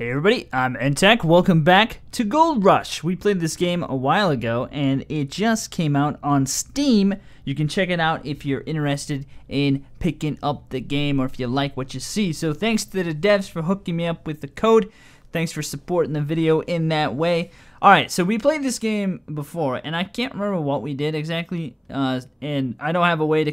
Hey everybody, I'm Entak. Welcome back to Gold Rush. We played this game a while ago and it just came out on Steam. You can check it out if you're interested in picking up the game or if you like what you see. So thanks to the devs for hooking me up with the code. Thanks for supporting the video in that way. Alright, so we played this game before, and I can't remember what we did exactly, uh, and I don't have a way to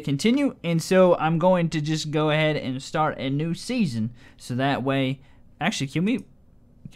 continue, and so I'm going to just go ahead and start a new season, so that way, actually, can we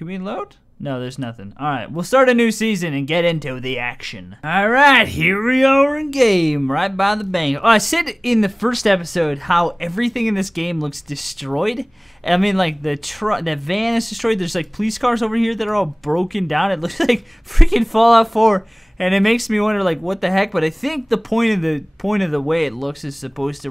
can we load? No, there's nothing. Alright, we'll start a new season and get into the action. Alright, here we are in game, right by the bank. Oh, I said in the first episode how everything in this game looks destroyed. I mean, like, the truck, the van is destroyed. There's, like, police cars over here that are all broken down. It looks like freaking Fallout 4. And it makes me wonder, like, what the heck? But I think the point of the point of the way it looks is supposed to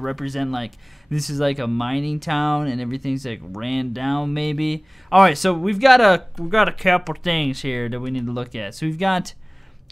represent, like, this is like a mining town and everything's like ran down maybe. All right, so we've got a we've got a couple things here that we need to look at. So we've got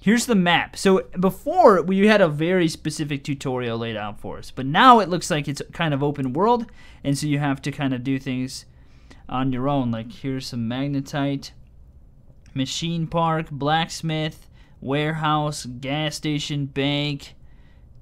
here's the map. So before we had a very specific tutorial laid out for us, but now it looks like it's kind of open world, and so you have to kind of do things on your own. Like here's some magnetite, machine park, blacksmith, warehouse, gas station, bank,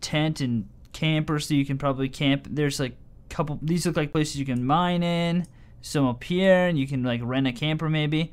tent, and camper. So you can probably camp. There's like a couple these look like places you can mine in some up here and you can like rent a camper maybe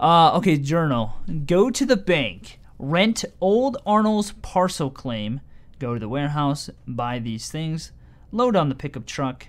uh, okay journal go to the bank rent old arnold's parcel claim go to the warehouse buy these things load on the pickup truck.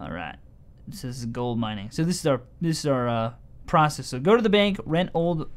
All right this is gold mining. So this is our this is our uh, process. So go to the bank rent old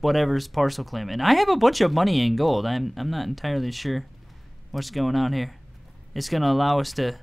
whatever's parcel claim. And i have a bunch of money in gold. I'm i'm not entirely sure what's going on here. It's gonna allow us to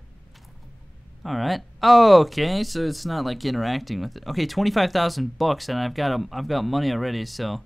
Alright. Oh, okay, so it's not like interacting with it. Okay, 25,000 bucks and I've got a, I've got money already, so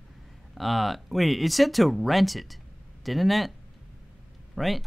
uh wait, it said to rent it. Didn't it? Right?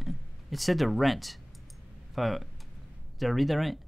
It said to rent. If I Did I read that right?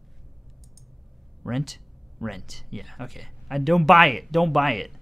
Rent? Rent. Yeah, okay. I don't buy it. Don't buy it.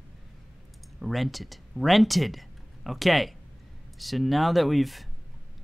Rented. Rented. Okay. So now that we've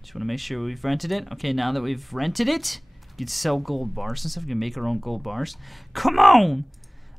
just want to make sure we've rented it. Okay, now that we've rented it, you can sell gold bars and stuff. We can make our own gold bars. Come on!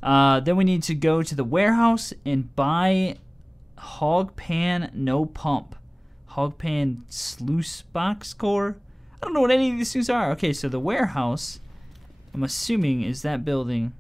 Uh, then we need to go to the warehouse and buy hog pan no pump. Hog pan sluice box core. I don't know what any of these things are. Okay, so the warehouse, I'm assuming, is that building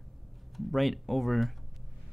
right over,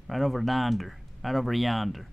right over yonder. Right over yonder.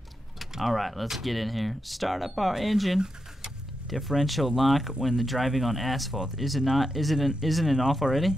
Alright, let's get in here. Start up our engine. Differential lock when the driving on asphalt. Is it not? Is it an, isn't it off already?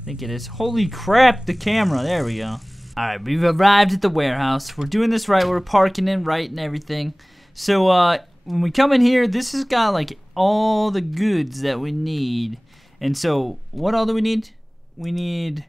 I think it is. Holy crap, the camera. There we go. Alright, we've arrived at the warehouse. We're doing this right. We're parking in right and everything. So, uh, when we come in here, this has got, like, all the goods that we need. And so, what all do we need? We need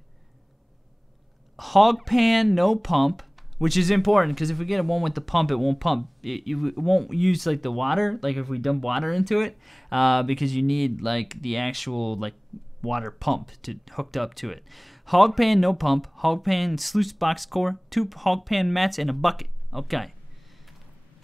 hog pan, no pump which is important because if we get one with the pump, it won't pump. It, it, won't use like the water, like if we dump water into it, uh, because you need like the actual like water pump to hooked up to it. Hog pan, no pump. Hog pan, sluice box core, two hog pan mats, and a bucket. Okay.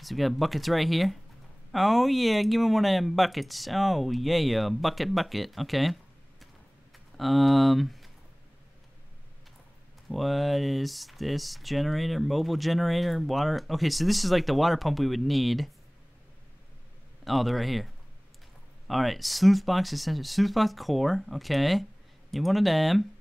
So we got buckets right here. Oh yeah, give me one of them buckets. Oh yeah, bucket, bucket. Okay. Um. What is this generator? Mobile generator, water. Okay, so this is like the water pump we would need. Oh, they're right here. All right, sluice box essential. Sluice box core. Okay, need one of them.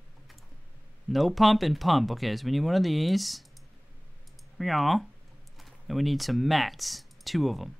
No pump and pump. Okay, so we need one of these. Yeah. And we need some mats. Two of them.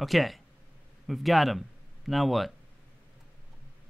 Okay, we've got them. Now what?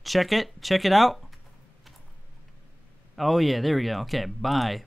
Check it. Check it out. Oh, yeah, there we go. Okay, bye.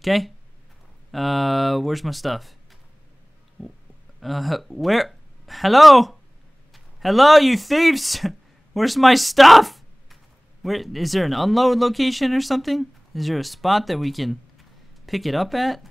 Okay. Uh, where's my stuff? Uh, where? Hello? Hello, you thieves! where's my stuff? Where is there an unload location or something? Is there a spot that we can pick it up at?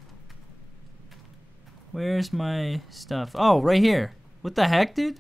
Where's my stuff? Oh, right here. What the heck, dude?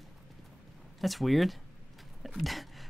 That's weird.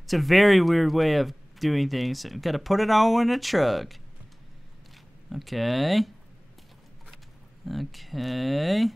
it's a very weird way of doing things. Gotta put it all in a truck. Okay. Okay.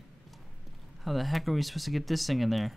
How the heck are we supposed to get this thing in there?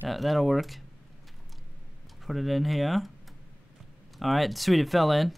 That, that'll work. Put it in here. All right, sweet, it fell in.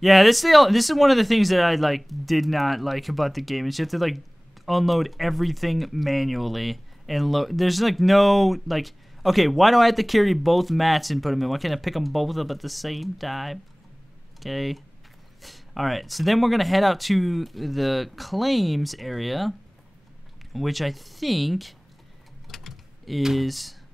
Yeah, this the this is one of the things that I like did not like about the game. Is you have to like unload everything manually and load. There's like no like. Okay, why do I have to carry both mats and put them in? Why can't I pick them both up at the same time? Okay. All right, so then we're gonna head out to the claims area, which I think is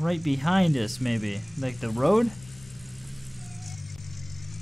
right behind us, maybe like the road.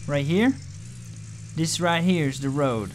Right here. This right here is the road.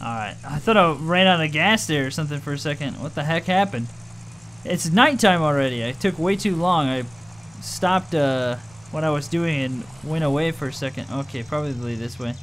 Alright, I thought I ran out of gas there or something for a second. What the heck happened? It's nighttime already. I took way too long. I stopped uh, what I was doing and went away for a second. Okay, probably this way.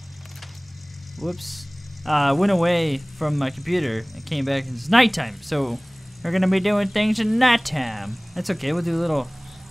Whoops. Uh, went away from my computer and came back and it's nighttime. So we're to be doing things in nighttime. That's okay. We'll do a little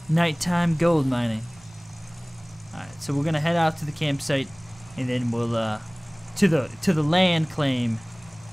nighttime gold mining. Alright, so we're to head out to the campsite and then we'll uh, to the to the land claim,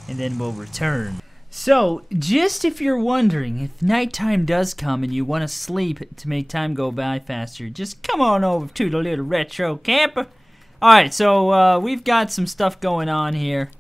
and then we'll return. So, just if you're wondering, if nighttime does come and you want to sleep to make time go by faster, just come on over to the little retro camper. Alright, so uh, we've got some stuff going on here.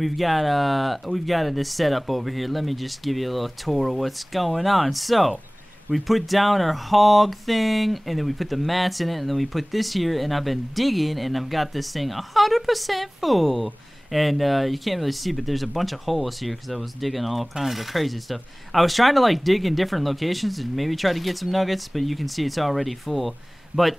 We've got uh we've got this setup over here. Let me just give you a little tour of what's going on. So, we put down our hog thing and then we put the mats in it and then we put this here and I've been digging and I've got this thing 100% full and uh, you can't really see but there's a bunch of holes here because I was digging all kinds of crazy stuff I was trying to like dig in different locations and maybe try to get some nuggets but you can see it's already full but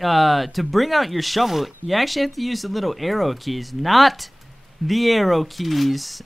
uh, to bring out your shovel you actually have to use the little arrow keys not the arrow keys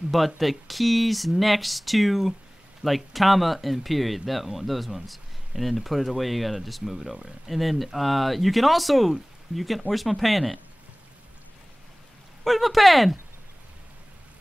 but the keys next to like comma and period that one those ones. And then to put it away you gotta just move it over. And then uh, you can also you can where's my pan at? Where's my pan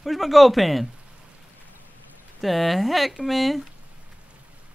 where's my gold pan the heck man?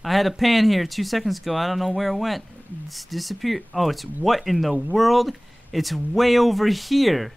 I had a pan here two seconds ago. I don't know where it went. It's disappeared. Oh it's what in the world? It's way over here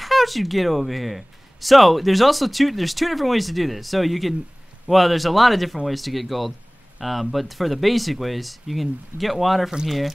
how'd you get over here so there's also two there's two different ways to do this so you can well, there's a lot of different ways to get gold. Um, but for the basic ways, you can get water from here,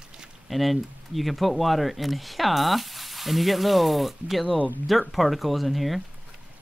and then you can put water in here, and you get little get little dirt particles in here,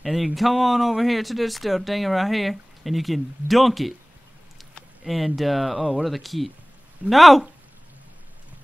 and then you can come on over here to this little thing right here, and you can dunk it. And uh, oh, what are the key? No,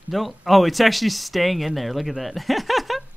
don't. Oh, it's actually staying in there. Look at that.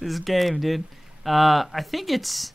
this game, dude. Uh, I think it's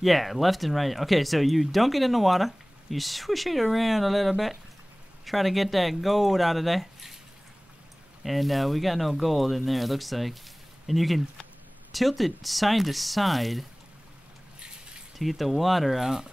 yeah, left and right. Okay, so you dunk it in the water. You swish it around a little bit. Try to get that gold out of there. And uh, we got no gold in there, it looks like. And you can tilt it side to side to get the water out.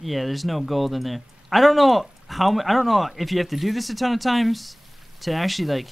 Yeah, there's no gold in there. I don't know how I don't know if you have to do this a ton of times to actually like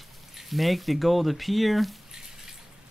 make the gold appear.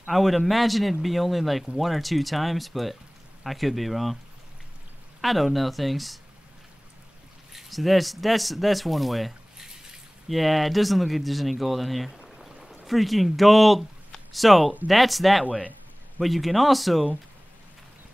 I would imagine it'd be only like one or two times, but I could be wrong. I don't know things. So that's that's that's one way. Yeah, it doesn't look like there's any gold in here. Freaking gold. So that's that way. But you can also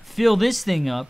fill this thing up.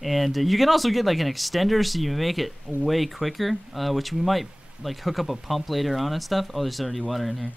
And uh, you can also get like an extender so you make it way quicker. Uh, which we might like hook up a pump later on and stuff. Oh, there's already water in here.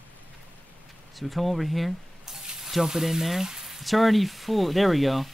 So we come over here. Jump it in there. It's already full. There we go.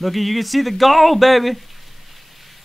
Look, you can see the gold, baby.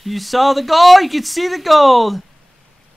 You saw the gold! You can see the gold!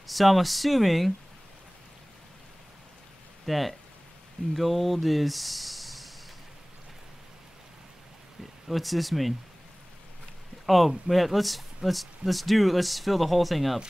So I'm assuming that gold is... What's this mean? Oh, yeah, let's let's let's do let's fill the whole thing up.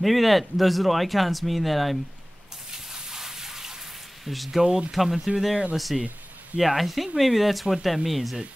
Maybe that those little icons mean that I'm there's gold coming through there. Let's see. Yeah, I think maybe that's what that means. It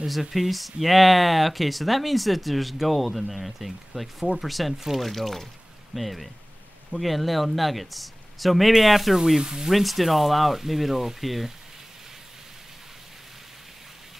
there's a piece. Yeah, okay, so that means that there's gold in there, I think. Like 4% full of gold. Maybe. We're getting little nuggets. So maybe after we've rinsed it all out, maybe it'll appear.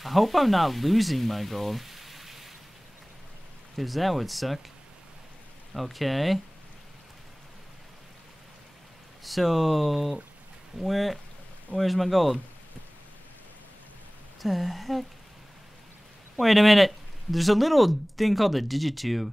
I hope I'm not losing my gold. Because that would suck. Okay. So, where, where's my gold? What the heck? Wait a minute. There's a little thing called the Digitube.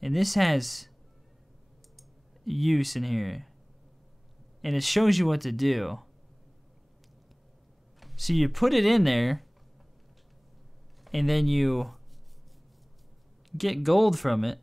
And this has use in here. And it shows you what to do. So you put it in there, and then you get gold from it.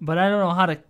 But I don't know how to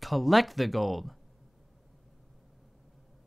collect the gold.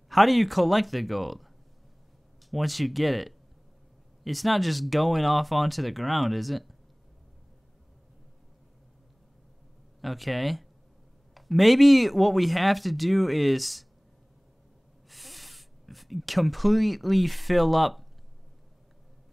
How do you collect the gold once you get it? It's not just going off onto the ground, is it? Okay. Maybe what we have to do is completely fill up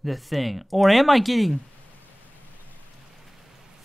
the thing. Or am I getting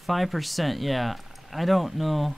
5%? Yeah, I don't know.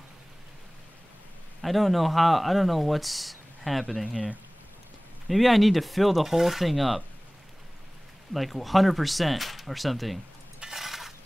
I don't know how, I don't know what's happening here. Maybe I need to fill the whole thing up. Like 100% or something.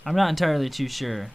I'm not entirely too sure.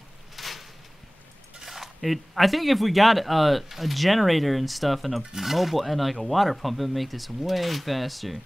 It, I think if we got a, a generator and stuff and a mobile and like a water pump, it would make this way faster.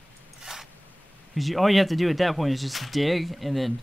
Because you, all you have to do at that point is just dig and then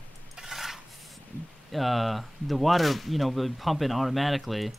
uh, the water, you know, will pump in automatically.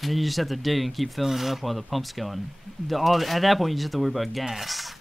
And then you just have to dig and keep filling it up while the pump's going. The, all, at that point, you just have to worry about gas.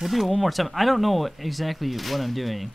We'll do it one more time. I don't know exactly what I'm doing.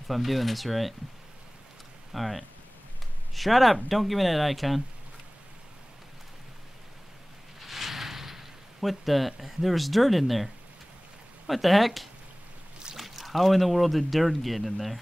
If I'm doing this right. Alright. Shut up! Don't give me that icon. What the? There was dirt in there. What the heck? How in the world did dirt get in there?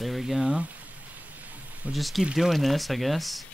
There we go. We'll just keep doing this, I guess.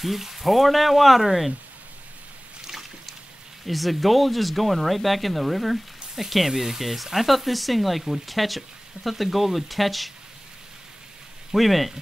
Keep pouring that water in. Is the gold just going right back in the river? That can't be the case. I thought this thing like would catch. I thought the gold would catch. Wait a minute.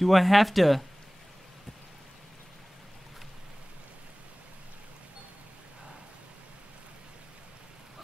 Do I have to?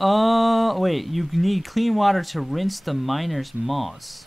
Uh, wait. You need clean water to rinse the miner's moss.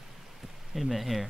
Wait a minute here.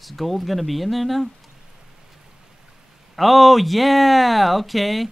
Is gold gonna be in there now? Oh, yeah, okay.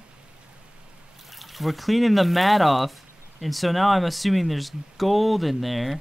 We're cleaning the mat off. And so now I'm assuming there's gold in there.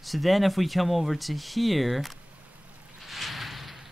So then if we come over to here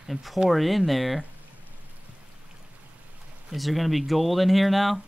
and pour it in there, is there going to be gold in here now?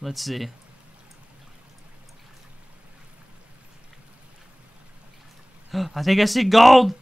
Let's see. I think I see gold.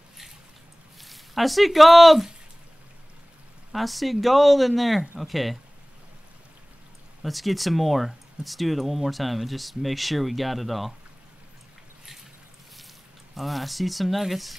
I see gold. I see gold in there. Okay. Let's get some more. Let's do it one more time and just make sure we got it all. Alright, I see some nuggets.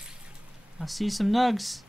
I see some nugs.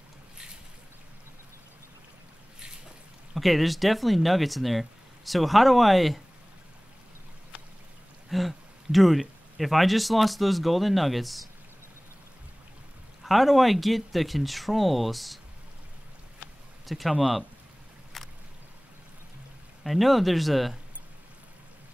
Okay, there's definitely nuggets in there. So how do I... Dude, if I just lost those golden nuggets, how do I get the controls to come up? I know there's a...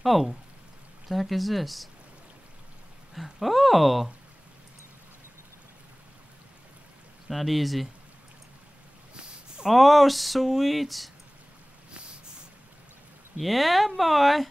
Oh, what the heck is this? Oh! Not easy. Oh, sweet! Yeah, boy!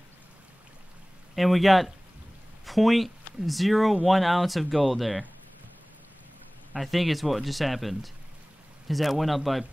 And we got 0.01 ounce of gold there. I think it's what just happened. Because that went up by...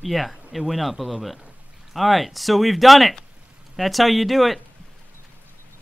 Yeah, it went up a little bit. Alright, so we've done it! That's how you do it.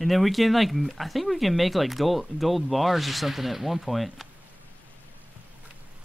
And then we can like, I think we can make like gold, gold bars or something at one point.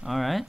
Alright.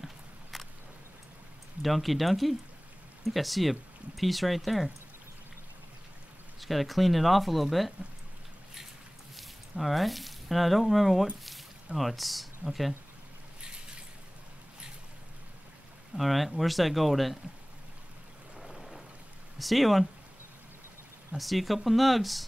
Donkey donkey. I think I see a piece right there. Just gotta clean it off a little bit. Alright. And I don't remember what... Oh, it's... Okay. Alright, where's that gold at? I see one. I see a couple nugs.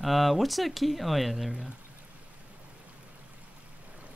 Uh, what's that key? Oh yeah, there we go.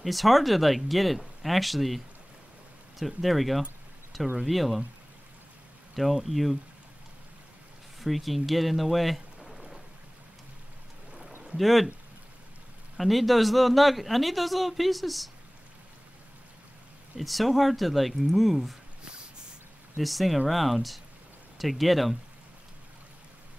It's hard to like get it actually to, there we go, to reveal them. Don't you freaking get in the way. Dude. I need those little nug. I need those little pieces. It's so hard to like move this thing around to get them.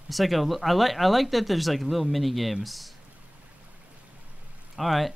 It's like a. I like. I like that there's like little mini games. All right.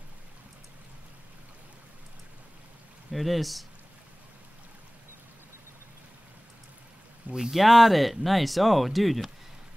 Here it is. We got it. Nice. Oh, dude.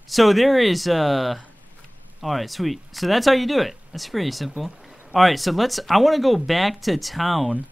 So there is uh All right, sweet. So that's how you do it. That's pretty simple. All right, so let's I want to go back to town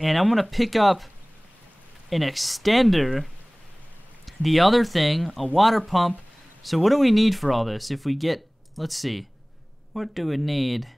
and I'm going to pick up an extender, the other thing, a water pump. So what do we need for all this? If we get let's see. What do we need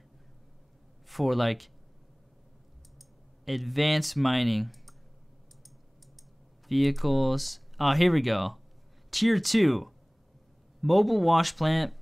for like advanced mining? Vehicles. Oh, here we go. Tier 2. Mobile wash plant,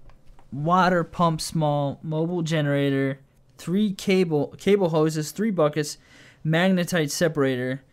water pump small, mobile generator, three cable cable hoses, three buckets, magnetite separator.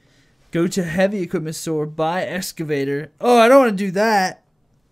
Go to heavy equipment store, buy excavator. Oh, I don't want to do that.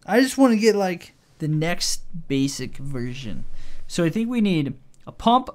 I just want to get like the next basic version. So I think we need a pump,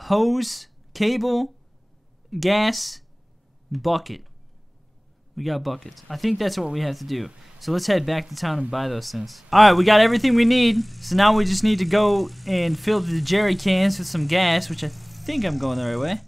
hose, cable, gas, bucket. We got buckets. I think that's what we have to do. So let's head back to town and buy those things. Alright, we got everything we need. So now we just need to go and fill the jerry cans with some gas, which I think I'm going the right way.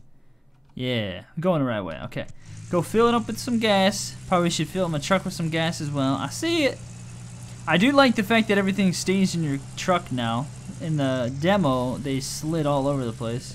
Yeah, I'm going the right way. Okay. Go fill it up with some gas. Probably should fill my truck with some gas as well. I see it. I do like the fact that everything stays in your truck now. In the demo, they slid all over the place.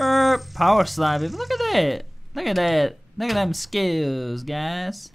Er, power slide. Look at that. Look at that. Look at them skills, guys.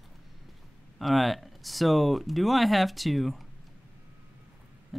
Alright, so do I have to...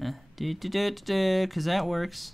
Eh, because that works.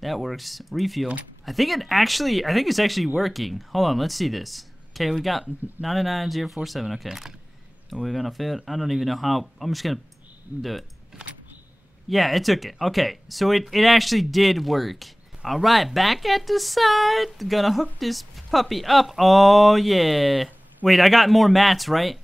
That works. Refuel. I think it actually, I think it's actually working. Hold on, let's see this. Okay, we got 99047, okay. And we're gonna fill I don't even know how, I'm just gonna do it. Yeah, it took it. Okay, so it, it actually did work. Alright, back at the side. Gonna hook this puppy up. Oh, yeah. Wait, I got more mats, right?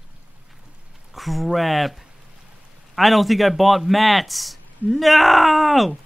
Crap. I don't think I bought mats. No!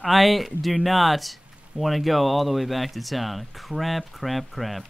I do not want to go all the way back to town. Crap, crap, crap.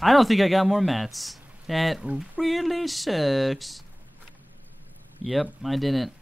I don't think I got more mats. That really sucks. Yep, I didn't.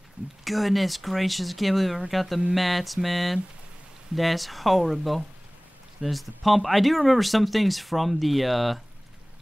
Goodness gracious, I can't believe I forgot the mats, man. That's horrible. There's the pump. I do remember some things from the uh,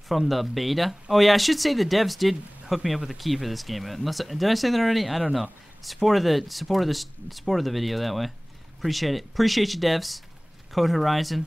from the beta. Oh yeah, I should say the devs did hook me up with a key for this game. Unless did I say that already? I don't know. Support of the support of the support of the video that way. Appreciate it. Appreciate you devs. Code Horizon.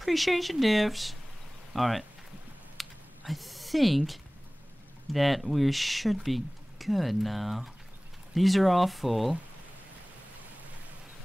Appreciate you devs. All right. I think that we should be good now. These are all full.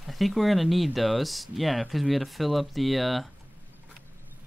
I think we're gonna need those. Yeah, because we got to fill up the uh,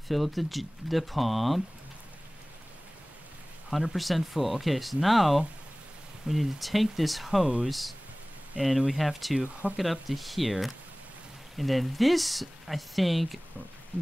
fill up the the pump. 100% full. Okay, so now we need to take this hose and we have to hook it up to here. And then this, I think,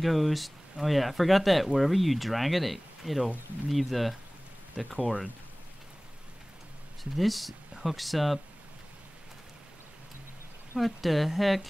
goes. Oh yeah, I forgot that wherever you drag it, it it'll leave the the cord. So this hooks up what the heck?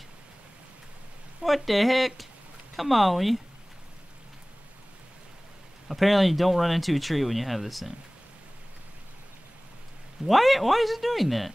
What the heck? Come on. Apparently you don't run into a tree when you have this thing. Why why is it doing that?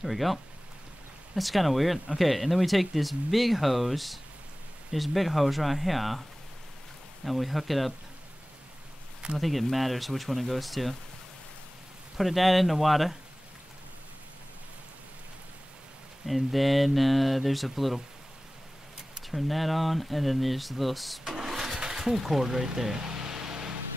There we go. That's kind of weird. Okay, and then we take this big hose, this big hose right here, and we hook it up. I don't think it matters which one it goes to. Put it down in the water. And then uh, there's a little, turn that on, and then there's a little pull cord right there.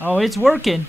Oh, it's working.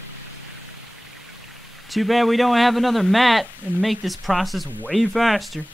Too bad we don't have another mat and make this process way faster.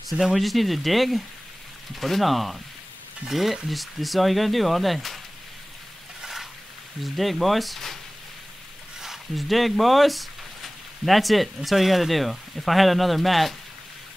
So then we just need to dig and put it on. Dig, just this is all you gotta do all day. Just dig, boys. Just dig, boys. That's it. That's all you gotta do. If I had another mat,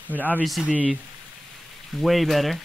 it would obviously be way better.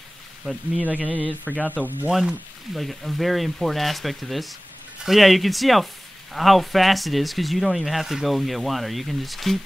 But me, like an idiot, forgot the one, like a very important aspect to this. But yeah, you can see how how fast it is because you don't even have to go and get water. You can just keep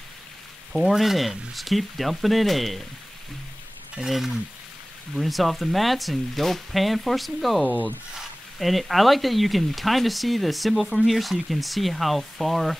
pouring it in. Just keep dumping it in. And then rinse off the mats and go pan for some gold. And it, I like that you can kind of see the symbol from here so you can see how far,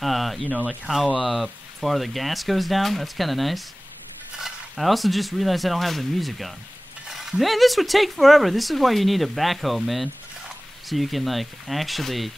uh, you know, like how uh, far the gas goes down. That's kind of nice. I also just realized I don't have the music on. Man, this would take forever. This is why you need a backhoe, man. So you can, like, actually...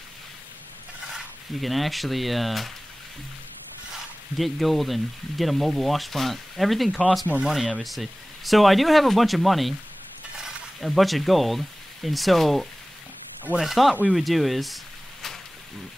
You can actually, uh... Get gold and get a mobile wash plant. Everything costs more money, obviously. So I do have a bunch of money. A bunch of gold. And so... What I thought we would do is...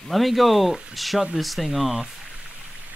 Let me go shut this thing off.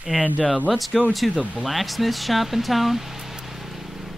And uh, let's go to the blacksmith shop in town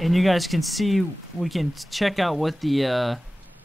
and you guys can see we can check out what the uh,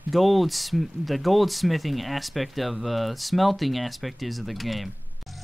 gold the goldsmithing aspect of uh, smelting aspect is of the game.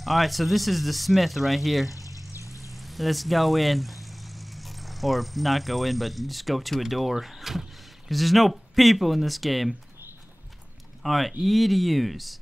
All right, so this is the smith right here. Let's go in, or not go in, but just go to a door, because there's no people in this game. All right, E to use.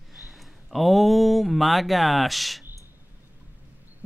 Oh my gosh.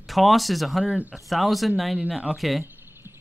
Cost is a hundred, a thousand ninety nine. Okay.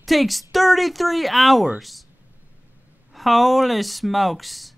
Takes 33 hours. Holy smokes.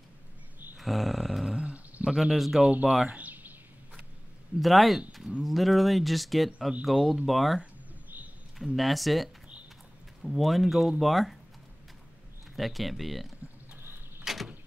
Uh, my goodness, gold bar. Did I literally just get a gold bar? And that's it? One gold bar? That can't be it.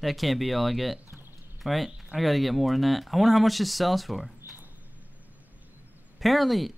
That can't be all I get. Right? I gotta get more than that. I wonder how much this sells for. Apparently,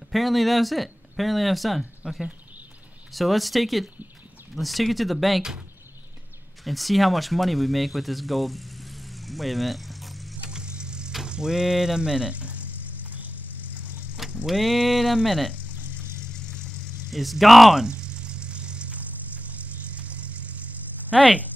apparently that was it. Apparently I was done. Okay. So let's take it let's take it to the bank and see how much money we make with this gold. Wait a minute. Wait a minute. Wait a minute. It's gone. Hey.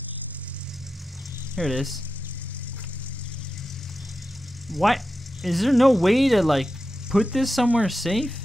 Here it is. What? Is there no way to like put this somewhere safe?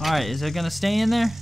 Alright, is it gonna stay in there?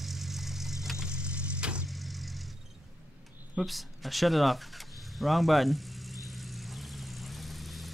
Whoops, I shut it off. Wrong button.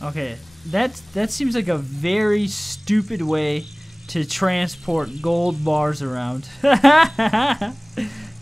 Okay, that that seems like a very stupid way to transport gold bars around.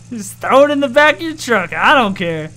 Just throw it in the back of your truck. I don't care.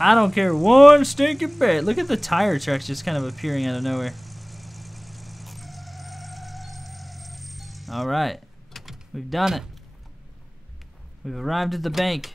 I don't care one stinking bit. Look at the tire tracks just kind of appearing out of nowhere. All right. We've done it. We've arrived at the bank.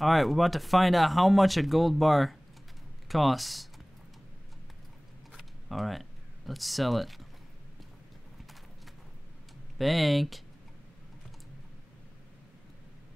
Alright, we're about to find out how much a gold bar costs. Alright, let's sell it. Bank.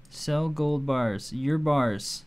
Sell gold bars. Your bars.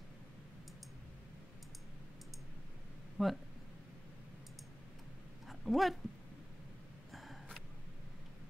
What?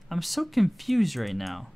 I'm so confused right now.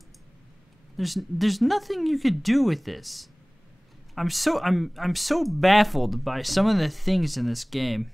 There's there's nothing you could do with this. I'm so I'm I'm so baffled by some of the things in this game.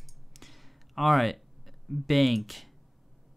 All right, bank.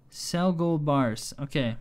Sell gold bars. Okay.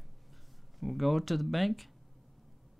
We'll go to the bank.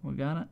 We got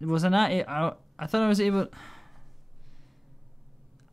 it. Was I not I I thought I was able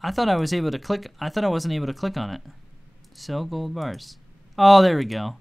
I thought I was able to click I thought I wasn't able to click on it. Sell gold bars. Oh, there we go.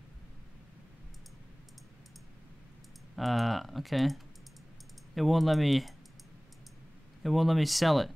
Uh, okay. It won't let me... It won't let me sell it.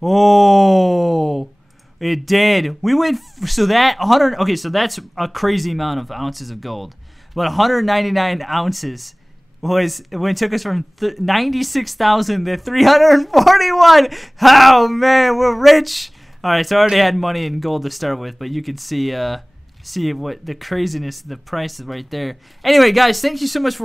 Oh! It did. We went... So that 100... Okay, so that's a crazy amount of ounces of gold. But 199 ounces was when it took us from 96,000 to 341. Oh, man, we're rich. All right, so I already had money and gold to start with, but you can see... Uh, see what the craziness, the price is right there. Anyway, guys, thank you so much for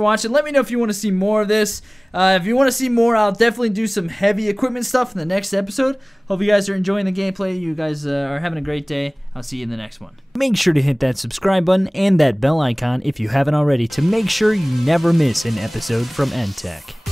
watching. Let me know if you want to see more of this. Uh, if you want to see more, I'll definitely do some heavy equipment stuff in the next episode. Hope you guys are enjoying the gameplay. You guys uh, are having a great day. I'll see you in the next one. Make sure to hit that subscribe button and that bell icon if you haven't already to make sure you never miss an episode from Entak.